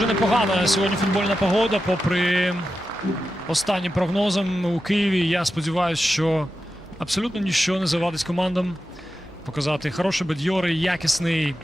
дуже непогана сьогодні футбольна погода, попри останнім прогнозам у Києві. Я сподіваюся, що абсолютно нічого не завадить командам показати хороший, бадьорий, якісний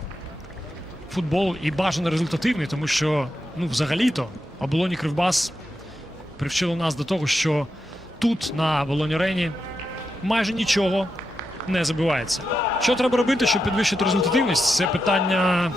футбол і бажано результативний, тому що ну, взагалі-то оболоні Кривбас привчило нас до того, що тут, на Волоні Арені, майже нічого не забивається. Що треба робити, щоб підвищити результативність? Це питання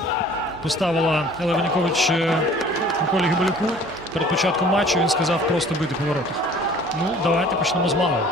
поставила Елена Нікович е, Миколі Гибалюку перед початком матчу. Він сказав просто бити по воротах. Ну, давайте почнемо з малого.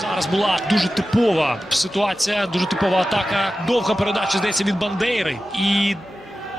Зараз була дуже типова ситуація, дуже типова атака. Довга передача здається від Бандейри. І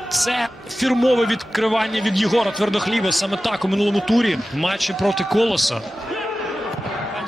це фірмове відкривання від Єгора Твердохліба. Саме так у минулому турі матчі проти Колоса.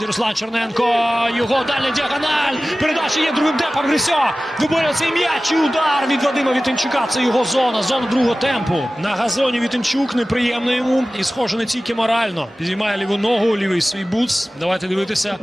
Руслан Черненко, його дальня діагональ. Передача є другим темпом. Грисьо виборює цей м'яч і удар від Вадима Вітенчука. Це його зона, зона другого темпу. На газоні Вітенчук неприємно йому і схоже не тільки морально. Підіймає ліву ногу, лівий свій буц. Давайте дивитися.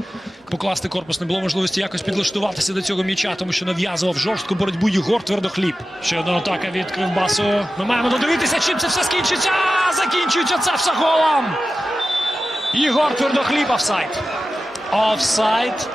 Покласти корпус не було можливості якось підлаштуватися до цього м'яча, тому що нав'язував жорстку боротьбу Єгор Твердохліб. Ще одна атака від Кривбасу. Ми маємо додивитися, чим це все скінчиться. Закінчується це все голом. Єгор Твердохліб офсайд. Офсайд.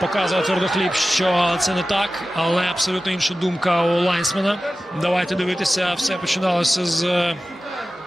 Показує Твердохліб, що це не так, але абсолютно інша думка у лайнсмена. Давайте дивитися. Все починалося з е,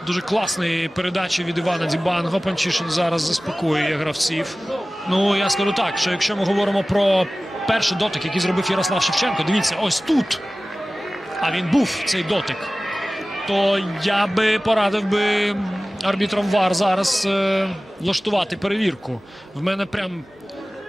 дуже класної передачі від Івана Дібанго. Панчишин зараз заспокоює гравців. Ну, я скажу так, що якщо ми говоримо про перший дотик, який зробив Ярослав Шевченко, дивіться, ось тут. А він був цей дотик то я би порадив би арбітрам ВАР зараз е, влаштувати перевірку. В мене прям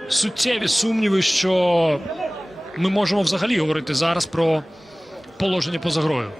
суттєві сумніви, що ми можемо взагалі говорити зараз про положення поза грою.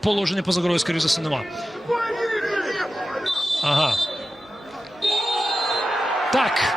Положення поза грою, скоріше за все, нема. Ага. Так.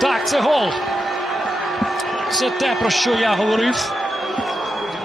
Так, це гол. Це те, про що я говорив.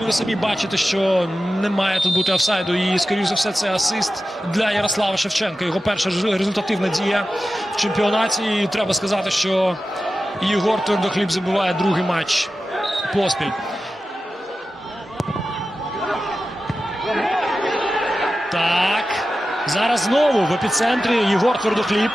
Ви самі бачите, що не має тут бути офсайду. І, скоріш за все, це асист для Ярослава Шевченка. Його перша результативна дія в чемпіонаті. І треба сказати, що Єгор Твердохліб забиває другий матч поспіль. Так. Зараз знову в епіцентрі Єгор Твердохліб.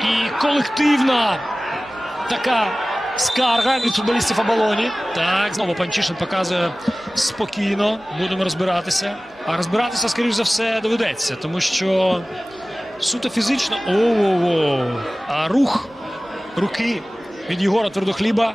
І колективна така скарга від футболістів оболоні. Так, знову Панчишин показує спокійно. Будемо розбиратися. А розбиратися, скоріш за все, доведеться, тому що суто фізично. О-о-о. А рух руки від Єгора Твердохліба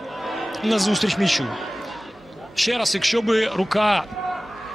назустріч м'ячу. Ще раз, якщо би рука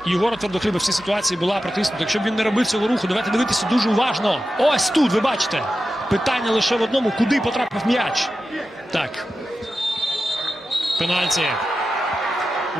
Єгора Твердохліба в цій ситуації була притиснута, якщо б він не робив цього руху, давайте дивитися дуже уважно. Ось тут, ви бачите. Питання лише в одному: куди потрапив м'яч? Так. Пенальті.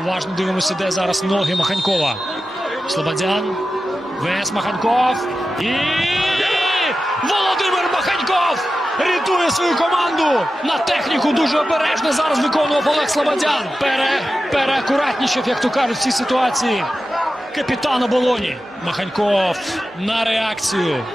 Уважно дивимося, де зараз ноги Маханькова. Слободян. Вес Маханьков. І Володимир Маханьков рятує свою команду. На техніку дуже обережно зараз виконував Олег Слободян. Пере, переакуратнішав, як то кажуть, в цій ситуації. Капітан оболоні. Маханьков на реакцію.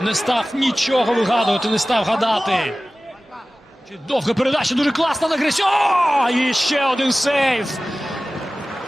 Не став нічого вигадувати, не став гадати. Довга передача, дуже класна на Грисьо! І ще один сейв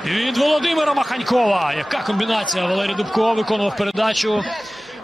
від Володимира Маханькова. Яка комбінація? Валерій Дубко виконував передачу.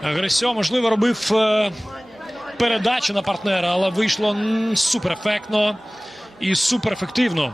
Грисьо, можливо, робив е, передачу на партнера, але вийшло м, суперефектно і суперефективно.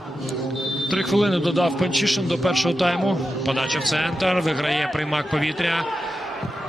Три хвилини додав Панчишин до першого тайму. Подача в центр. Виграє приймак повітря.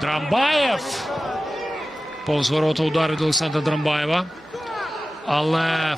Драмбаєв. Повз ворота удар від Олександра Драмбаєва. Але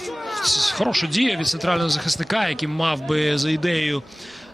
хороша дія від центрального захисника, який мав би за ідеєю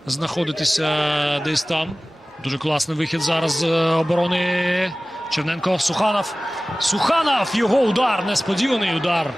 знаходитися десь там. Дуже класний вихід зараз з оборони Черненко Суханов. Суханов! Його удар, несподіваний удар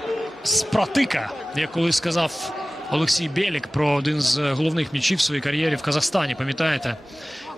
з протика, як колись сказав Олексій Белік про один з головних м'ячів в своїй кар'єрі в Казахстані. Пам'ятаєте?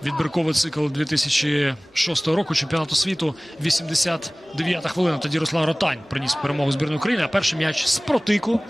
Відбірковий цикл 2006 року чемпіонату світу. 89-та хвилина. Тоді Руслан Ротань приніс перемогу збірної України. А перший м'яч з протику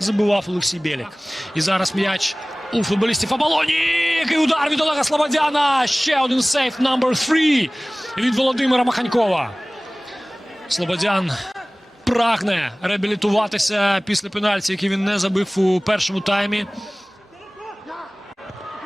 забивав Олексій Белік. І зараз м'яч у футболістів Абалоні. Який удар від Олега Слободяна. Ще один сейф номер 3 від Володимира Маханькова. Слободян прагне реабілітуватися після пенальті, який він не забив у першому таймі.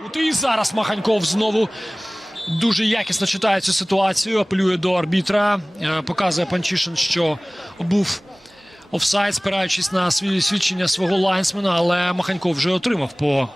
От і зараз Маханьков знову дуже якісно читає цю ситуацію. Апелює до арбітра. Е, Показує Панчишин, що був офсайд, спираючись на сві- свідчення свого лайнсмена, але Маханьков вже отримав по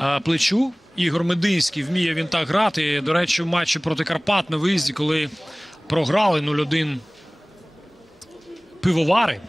е, плечу. Ігор Мединський вміє він так грати. До речі, в матчі проти Карпат на виїзді, коли програли 0-1 пивовари.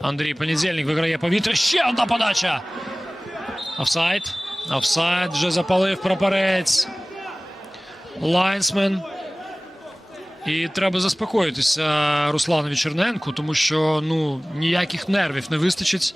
Андрій Понедільник виграє повітря. Ще одна подача. Офсайд. Офсайд вже запалив прапорець. Лайнсмен. І треба заспокоїтися Русланові Черненку, тому що ну, ніяких нервів не вистачить.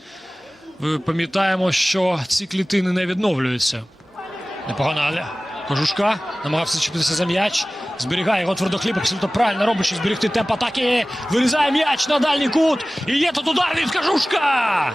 Ви пам'ятаємо, що ці клітини не відновлюються. Непогана. Кожушка намагався чіпитися за м'яч. Зберігає його твердохліб. Абсолютно правильно робить, що зберегти темп атаки. Вирізає м'яч на дальній кут. І є тут удар від Кажушка.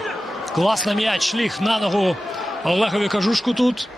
Класний м'яч ліг на ногу Олегові Кажушку тут.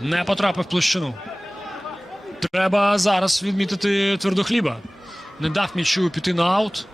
Не потрапив в площину. Треба зараз відмітити твердохліба. Не дав м'ячу піти на аут.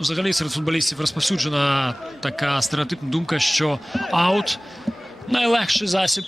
Взагалі серед футболістів розповсюджена така стереотипна думка, що аут найлегший засіб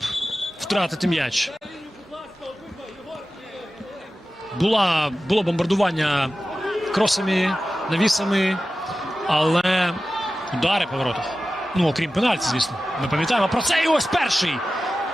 втратити м'яч. Була, було бомбардування кросами, навісами, але удари по воротах. Ну, окрім пенальті, звісно. Ми пам'ятаємо про це. І ось перший.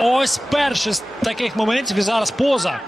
Ось перший з таких моментів. І зараз поза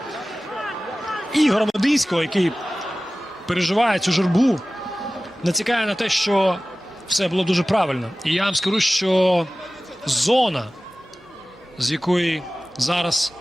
Ігора Мединського, який переживає цю журбу, натякає на те, що все було дуже правильно. І я вам скажу, що зона, з якої зараз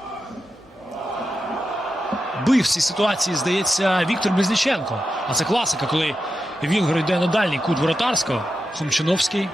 бив в цій ситуації, здається, Віктор Близніченко. А це класика, коли Вінгер йде на дальній кут воротарського. Хомчиновський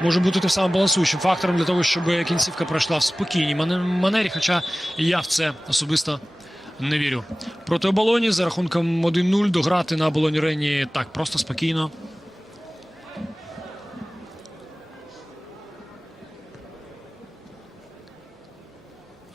може бути тим самим балансуючим фактором для того, щоб кінцівка пройшла в спокійній манері. Хоча я в це особисто не вірю. Проти оболоні за рахунком 1-0 дограти на оболоні Рені так просто спокійно.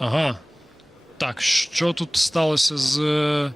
Ага. Так, що тут сталося з е,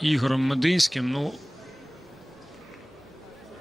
Ігорем Мединським? Ну,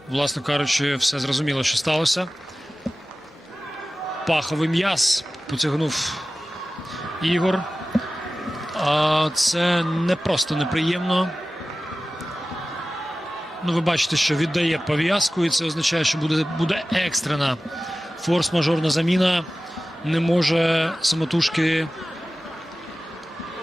власне кажучи, все зрозуміло, що сталося. Паховий м'яз потягнув Ігор. А це не просто неприємно. Ну, ви бачите, що віддає пов'язку, і це означає, що буде, буде екстрена форс-мажорна заміна. Не може самотужки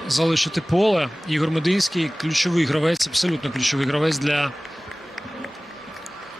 залишити поле. Ігор Мединський ключовий гравець, абсолютно ключовий гравець для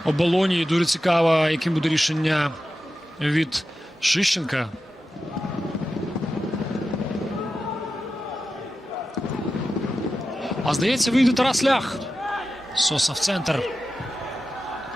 оболоні. Дуже цікаво, яким буде рішення від Шищенка. А здається, вийде Тарас Лях. Соса в центр.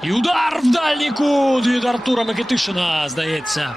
І удар в дальній кут від Артура Микитишина, здається.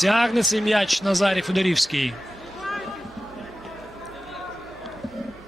Тягне цей м'яч Назарій Федорівський.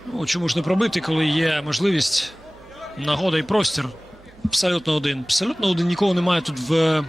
Ну, чому ж не пробити, коли є можливість, нагода і простір. Абсолютно один. Абсолютно один. Нікого немає тут в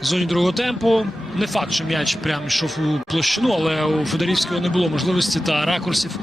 зоні другого темпу. Не факт, що м'яч прямо йшов у площину, але у Федорівського не було можливості та ракурсів,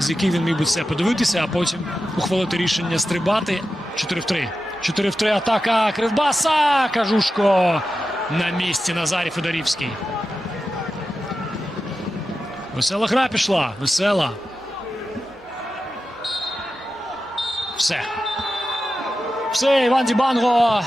з яких він міг би це подивитися, а потім ухвалити рішення стрибати. 4 в 3. 4 в 3 атака Кривбаса. Кажушко на місці Назарій Федорівський. Весела гра пішла. Весела. Все. Все, Іван Дібанго,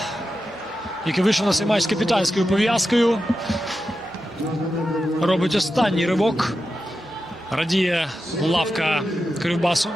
який вийшов на цей матч з капітанською пов'язкою. Робить останній ривок. Радіє лавка Кривбасу.